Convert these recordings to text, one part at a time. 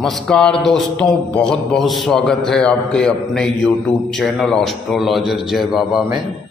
नमस्कार दोस्तों बहुत बहुत स्वागत है आपके अपने यूट्यूब चैनल ऑस्ट्रोलॉजर जय बाबा में।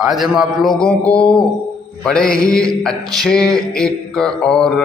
आज हम आप लोगों को बड़े ही अच्छे एक और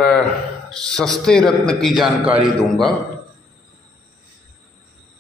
सस्ते रत्न की जानकारी दूँगा।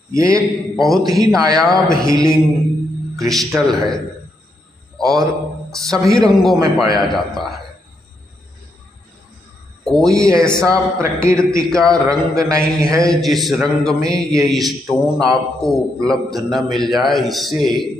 ये एक बहुत ही नायाब हीलिंग क्रिस्टल है और सभी रंगों में पाया जाता है। कोई ऐसा प्रकृति का रंग नहीं है जिस रंग में ये स्टोन आपको उपलब्ध न मिल जाए, इसे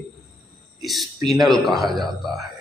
स्पिनल कहा जाता है।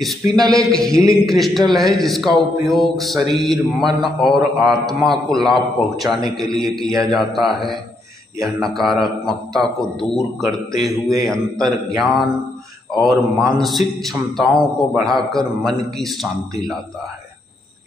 स्पिनल एक हीलिंग क्रिस्टल है जिसका उपयोग शरीर, मन और आत्मा को लाभ पहुँचाने के लिए किया जाता है। यह नकारात्मकता को दूर करते हुए अंतर ज्ञान और मानसिक क्षमताओं को बढ़ाकर मन की शांति लाता है।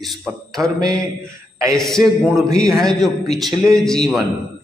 इस पत्थर में ऐसे गुण भी हैं जो पिछले जीवन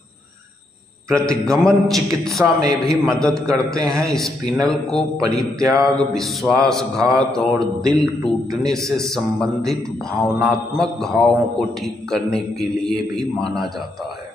प्रतिगमन चिकित्सा में भी मदद करते हैं। स्पिनल को परित्याग, विश्वासघात और दिल टूटने से संबंधित भावनात्मक घावों को ठीक करने के लिए भी माना जाता है।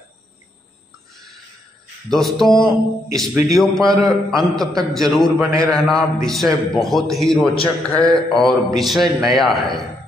दोस्तों, इस वीडियो पर अंत तक ज़रूर बने रहना। विषय बहुत ही रोचक है और विषय नया है।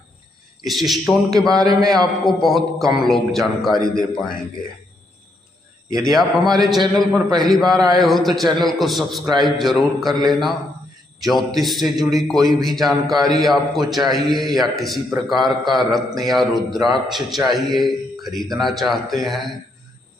इस स्टोन के बारे में आपको बहुत कम लोग जानकारी दे पाएँगे। यदि आप हमारे चैनल पर पहली बार आए हो तो चैनल को सब्सक्राइब ज़रूर कर लेना। ज्योतिष से जुड़ी कोई भी जानकारी आपको चाहिए या किसी प्रकार का रत्न या रुद्राक्ष चाहिए, खरीदना चाहते हैं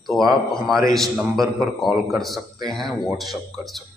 तो आप हमारे इस नंबर पर कॉल कर सकते हैं व्हाट्सअप कर सकते हैं।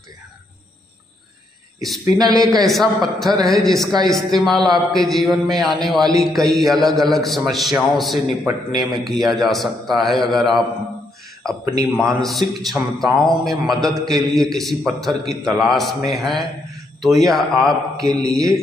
स्पिनल एक ऐसा पत्थर है जिसका इस्तेमाल आपके जीवन में आने वाली कई अलग अलग समस्याओं से निपटने में किया जा सकता है। अगर आप अपनी मानसिक क्षमताओं में मदद के लिए किसी पत्थर की तलाश में हैं तो यह आपके लिए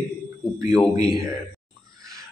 उपयोगी है।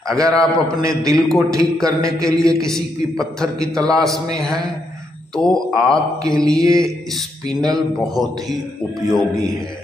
अगर आप अपने दिल को ठीक करने के लिए किसी की पत्थर की तलाश में हैं तो आपके लिए स्पिनल बहुत ही उपयोगी है।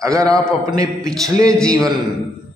अगर आप अपने पिछले जीवन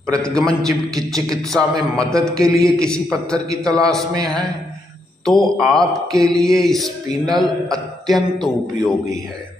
प्रतिगमन चिकित्सा में मदद के लिए किसी पत्थर की तलाश में हैं तो आपके लिए स्पिनल अत्यंत उपयोगी है।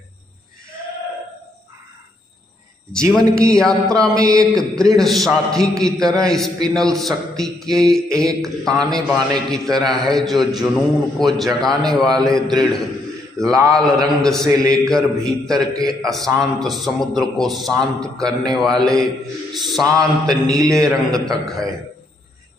जीवन की यात्रा में एक दृढ़ साथी की तरह स्पिनल शक्ति के एक ताने बाने की तरह है जो जुनून को जगाने वाले दृढ़ लाल रंग से लेकर भीतर के अशांत समुद्र को शांत करने वाले शांत नीले रंग तक है।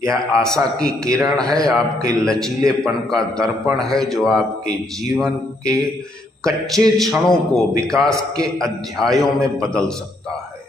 यह आशा की किरण है, आपके लचीलेपन का दर्पण है, जो आपके जीवन के कच्चे क्षणों को विकास के अध्यायों में बदल सकता है।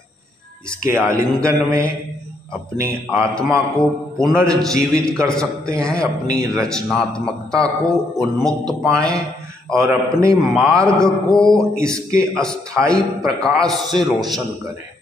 इसके आलिंगन में अपनी आत्मा को पुनर्जीवित कर सकते हैं, अपनी रचनात्मकता को उन्मुक्त पाएँ और अपने मार्ग को इसके अस्थाई प्रकाश से रोशन करें।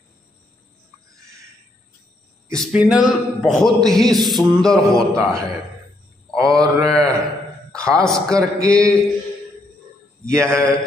स्पिनल बहुत ही सुंदर होता है और, खास करके यह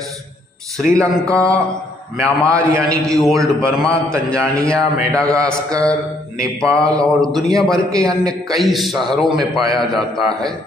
श्रीलंका, म्यांमार यानी कि old Burma, Tanzania, Madagascar, Nepal और दुनिया भर के अन्य कई शहरों में पाया जाता है,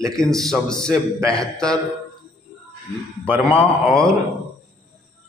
लेकिन सबसे बेहतर बर्मा और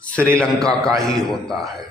श्रीलंका का ही होता है।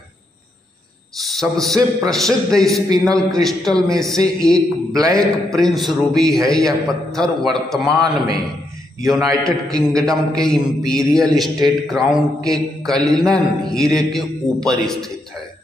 सबसे प्रसिद्ध स्पिनल क्रिस्टल में से एक ब्लैक प्रिंस रूबी है यह पत्थर वर्तमान में यूनाइटेड किंगडम के इंपीरियल स्टेट क्राउन के कलिनन हीरे के ऊपर स्थित है।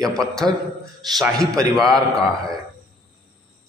यह पत्थर शाही परिवार का है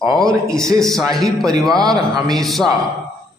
और इसे शाही परिवार हमेशा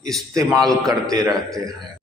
इस्तेमाल करते रहते हैं।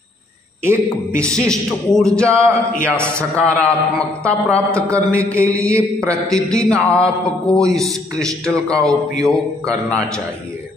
एक विशिष्ट ऊर्जा या सकारात्मकता प्राप्त करने के लिए प्रतिदिन आपको इस क्रिस्टल का उपयोग करना चाहिए।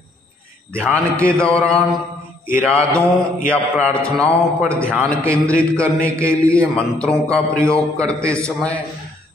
ध्यान के दौरान इरादों या प्रार्थनाओं पर ध्यान केंद्रित करने के लिए मंत्रों का प्रयोग करते समय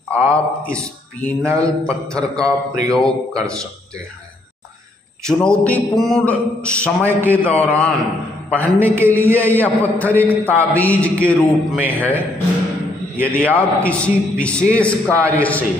आप इस पीनल पत्थर का प्रयोग कर सकते हैं। चुनौतीपूर्ण समय के दौरान पहनने के लिए यह पत्थर एक ताबीज के रूप में है, यदि आप किसी विशेष कार्य से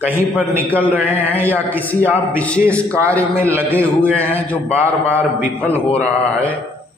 कहीं पर निकल रहे हैं या किसी आप विशेष कार्य में लगे हुए हैं जो बार बार विफल हो रहा है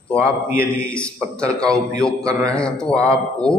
तो आप यदि इस पत्थर का उपयोग कर रहे हैं तो आपको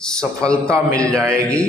सफलता मिल जाएगी।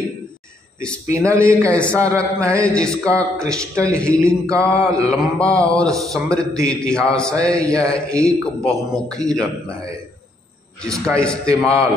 स्पिनल एक ऐसा रत्न है जिसका क्रिस्टल हीलिंग का लंबा और समृद्ध इतिहास है। यह एक बहुमुखी रत्न है, जिसका इस्तेमाल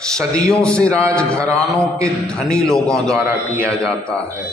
सदियों से राजघरानों के धनी लोगों द्वारा किया जाता है।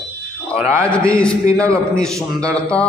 और आज भी स्पिनल अपनी सुंदरता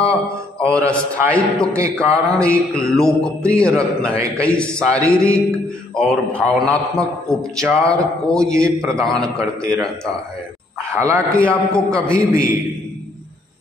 और स्थायित्व के कारण एक लोकप्रिय रत्न है। कई शारीरिक और भावनात्मक उपचार को ये प्रदान करते रहता है। हालाँकि आपको कभी भी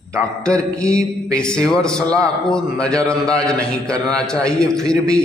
डॉक्टर की पेशेवर सलाह को नज़रअंदाज नहीं करना चाहिए, फिर भी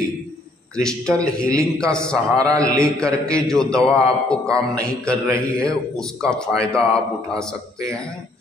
क्रिस्टल हीलिंग का सहारा ले करके जो दवा आपको काम नहीं कर रही है, उसका फ़ायदा आप उठा सकते हैं।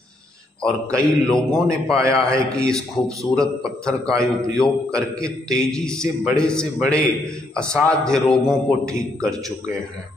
और कई लोगों ने पाया है कि इस खूबसूरत पत्थर का उपयोग करके तेज़ी से बड़े से बड़े असाध्य रोगों को ठीक कर चुके हैं।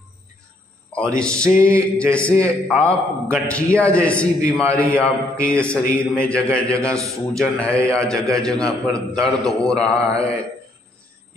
और इससे जैसे आप गठिया जैसी बीमारी आपके शरीर में जगह जगह सूजन है या जगह जगह पर दर्द हो रहा है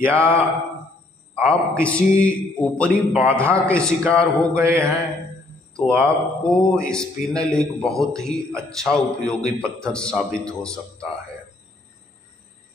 या आप किसी ऊपरी बाधा के शिकार हो गए हैं तो आपको स्पिनल एक बहुत ही अच्छा उपयोगी पत्थर साबित हो सकता है।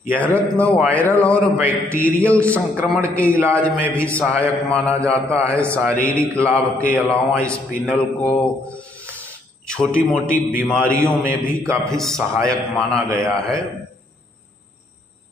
यह रत्न वायरल और बैक्टीरियल संक्रमण के इलाज में भी सहायक माना जाता है। शारीरिक लाभ के अलावा स्पिनल को छोटी मोटी बीमारियों में भी काफ़ी सहायक माना गया है।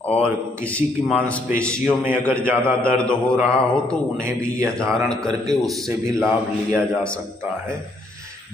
और किसी की मांसपेशियों में अगर ज़्यादा दर्द हो रहा हो तो उन्हें भी यह धारण करके उससे भी लाभ लिया जा सकता है।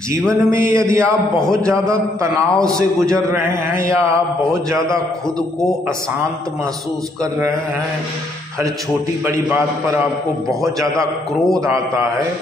जीवन में यदि आप बहुत ज़्यादा तनाव से गुजर रहे हैं या आप बहुत ज़्यादा खुद को अशांत महसूस कर रहे हैं, हर छोटी बड़ी बात पर आपको बहुत ज़्यादा क्रोध आता है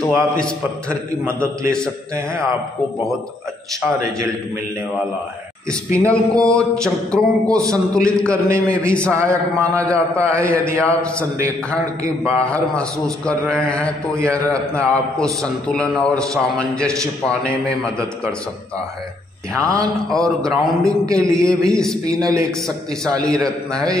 तो आप इस पत्थर की मदद ले सकते हैं। आपको बहुत अच्छा रिज़ल्ट मिलने वाला है। स्पिनल को, चक्रों को संतुलित करने में भी सहायक माना जाता है। यदि आप संरेखण के बाहर महसूस कर रहे हैं तो यह रत्न आपको संतुलन और सामंजस्य पाने में मदद कर सकता है। ध्यान और ग्राउंडिंग के लिए भी स्पिनल एक शक्तिशाली रत्न है।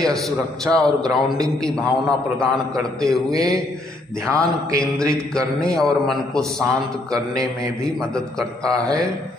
यह सुरक्षा और ग्राउंडिंग की भावना प्रदान करते हुए ध्यान केंद्रित करने और मन को शांत करने में भी मदद करता है।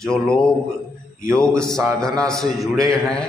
जो लोग योग साधना से जुड़े हैं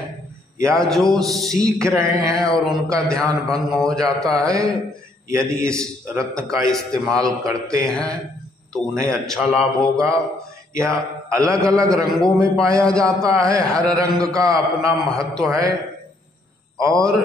या जो सीख रहे हैं और उनका ध्यान भंग हो जाता है, यदि इस रत्न का इस्तेमाल करते हैं तो उन्हें अच्छा लाभ होगा। यह अलग अलग रंगों में पाया जाता है। हर रंग का अपना महत्व है और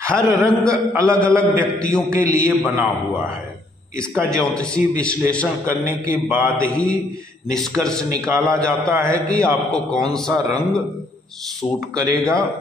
हर रंग अलग अलग व्यक्तियों के लिए बना हुआ है। इसका ज्योतिषी विश्लेषण करने के बाद ही निष्कर्ष निकाला जाता है कि आपको कौन सा रंग सूट करेगा,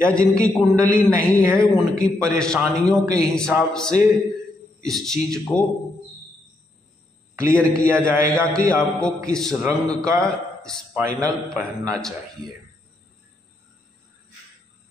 या जिनकी कुंडली नहीं है, उनकी परेशानियों के हिसाब से इस चीज़ को क्लियर किया जाएगा कि आपको किस रंग का स्पाइनल पहनना चाहिए।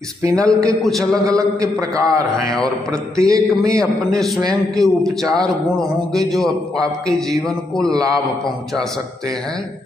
स्पिनल के कुछ अलग अलग के प्रकार हैं और प्रत्येक में अपने स्वयं के उपचार गुण होंगे जो आपके जीवन को लाभ पहुँचा सकते हैं।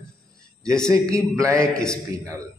जैसे कि ब्लैक स्पिनल।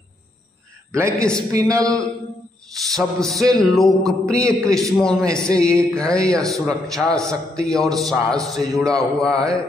ब्लैक स्पिनल सबसे लोकप्रिय किस्मों में से एक है, यह सुरक्षा शक्ति और साहस से जुड़ा हुआ है।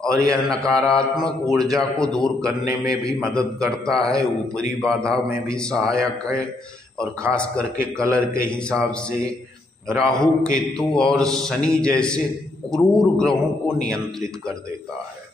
और यह नकारात्मक ऊर्जा को दूर करने में भी मदद करता है, ऊपरी बाधा में भी सहायक है और ख़ास करके कलर के हिसाब से राहु केतु और शनि जैसे क्रूर ग्रहों को नियंत्रित कर देता है।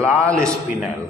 लाल स्पिनल,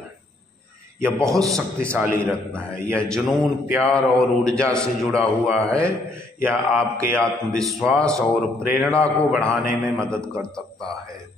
यह बहुत शक्तिशाली रत्न है। यह जुनून, प्यार और ऊर्जा से जुड़ा हुआ है। यह आपके आत्मविश्वास और प्रेरणा को बढ़ाने में मदद कर सकता है।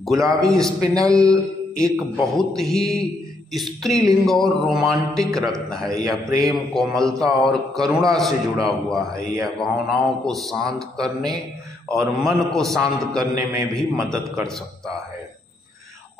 गुलाबी स्पिनल एक बहुत ही स्त्रीलिंग और रोमांटिक रत्न है। यह प्रेम, कोमलता और करुणा से जुड़ा हुआ है। यह भावनाओं को शांत करने और मन को शांत करने में भी मदद कर सकता है।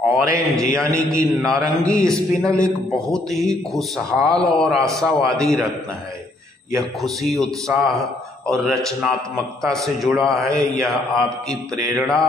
ऑरेंज यानी कि नारंगी स्पिनल एक बहुत ही खुशहाल और आशावादी रत्न है। यह खुशी, उत्साह और रचनात्मकता से जुड़ा है, यह आपकी प्रेरणा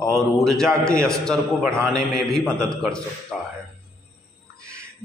और ऊर्जा के स्तर को बढ़ाने में भी मदद कर सकता है।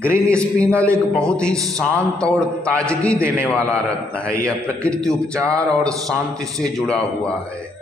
ग्रीन स्पिनल एक बहुत ही शांत और ताजगी देने वाला रत्न है। यह प्रकृति उपचार और शांति से जुड़ा हुआ है।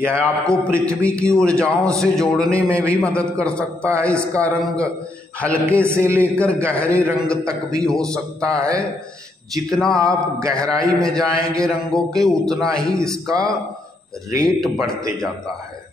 यह आपको पृथ्वी की ऊर्जाओं से जोड़ने में भी मदद कर सकता है। इसका रंग हल्के से लेकर गहरे रंग तक भी हो सकता है। जितना आप गहराई में जाएँगे रंगों के, उतना ही इसका रेट बढ़ते जाता है।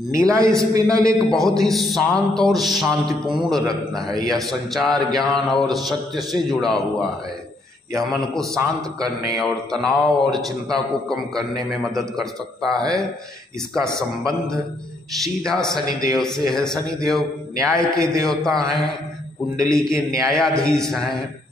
नीला स्पिनल एक बहुत ही शांत और शांतिपूर्ण रत्न है। यह संचार ज्ञान और सत्य से जुड़ा हुआ है। यह मन को शांत करने और तनाव और चिंता को कम करने में मदद कर सकता है। इसका संबंध सीधा शनिदेव से है। शनिदेव न्याय के देवता हैं, कुंडली के न्यायाधीश हैं।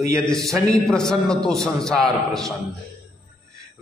तो यदि शनि प्रसन्न तो संसार प्रसन्न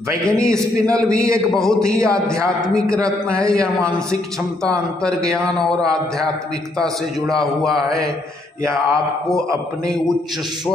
वैज्ञानिक स्पिनल भी एक बहुत ही आध्यात्मिक रत्न है। यह मानसिक क्षमता अंतर ज्ञान और आध्यात्मिकता से जुड़ा हुआ है। यह आपको अपने उच्च स्व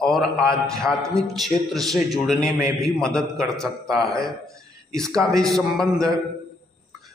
और आध्यात्मिक क्षेत्र से जुड़ने में भी मदद कर सकता है। इसका भी संबंध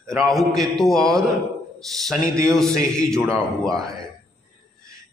राहु केतु और शनिदेव से ही जुड़ा हुआ है।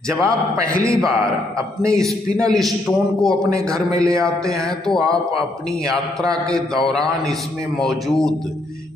जब आप पहली बार अपने स्पिनल स्टोन को अपने घर में ले आते हैं तो आप अपनी यात्रा के दौरान इसमें मौजूद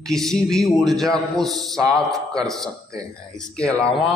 किसी भी ऊर्जा को साफ़ कर सकते हैं। इसके अलावा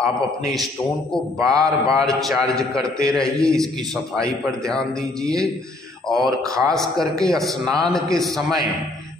आप अपने स्टोन को बार बार चार्ज करते रहिए, इसकी सफ़ाई पर ध्यान दीजिए और ख़ास करके स्नान के समय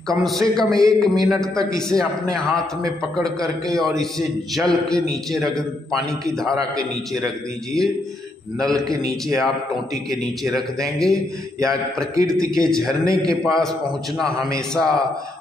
कम से कम एक मिनट तक इसे अपने हाथ में पकड़ करके और इसे जल के नीचे रख, पानी की धारा के नीचे रख दीजिए। नल के नीचे आप टोटी के नीचे रख देंगे या प्रकृति के झरने के पास पहुँचना हमेशा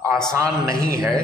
आसान नहीं है।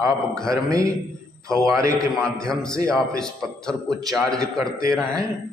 आप घर में फवारे के माध्यम से आप इस पत्थर को चार्ज करते रहें,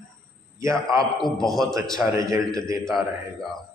यह आपको बहुत अच्छा रिज़ल्ट देता रहेगा।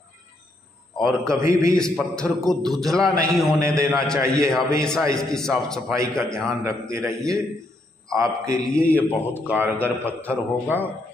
और कभी भी इस पत्थर को धुधला नहीं होने देना चाहिए। हमेशा इसकी साफ़ सफ़ाई का ध्यान रखते रहिए। आपके लिए ये बहुत कारगर पत्थर होगा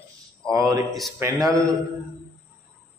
और इस पैनल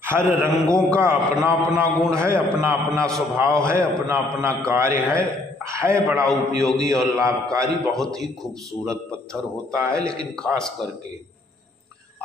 हर रंगों का अपना अपना गुण है अपना अपना स्वभाव है अपना अपना कार्य है है बड़ा उपयोगी और लाभकारी, बहुत ही खूबसूरत पत्थर होता है। लेकिन खास करके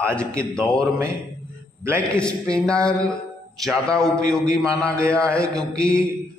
आज के दौर में ब्लैक स्पिनर ज़्यादा उपयोगी माना गया है क्योंकि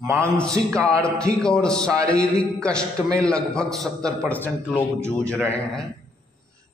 मानसिक, आर्थिक और शारीरिक कष्ट में लगभग सत्तर परसेंट लोग जूझ रहे हैं।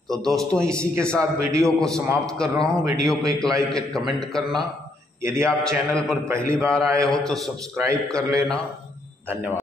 तो दोस्तों, इसी के साथ वीडियो को समाप्त कर रहा हूँ। वीडियो को एक लाइक, एक कमेंट करना। यदि आप चैनल पर पहली बार आए हो तो सब्सक्राइब कर लेना। धन्यवाद।